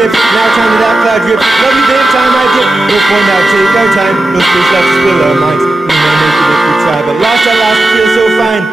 hips. Now time to that cloud drip. Lovely day of time I dip. No point now, take our time. No space left to spill our minds. We may make it if we try, but lost at last feel so fine.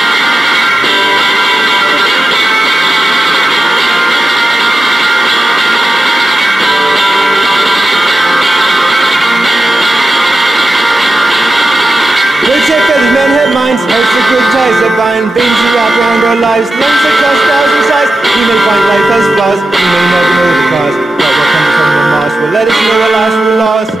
Feathers, men have minds, hearts are good ties that bind, veins that wrap around our lives, lungs that cross thousand sides. We may find life has flaws, we may never know the cause, but what comes from the moss will let us know at last we're lost.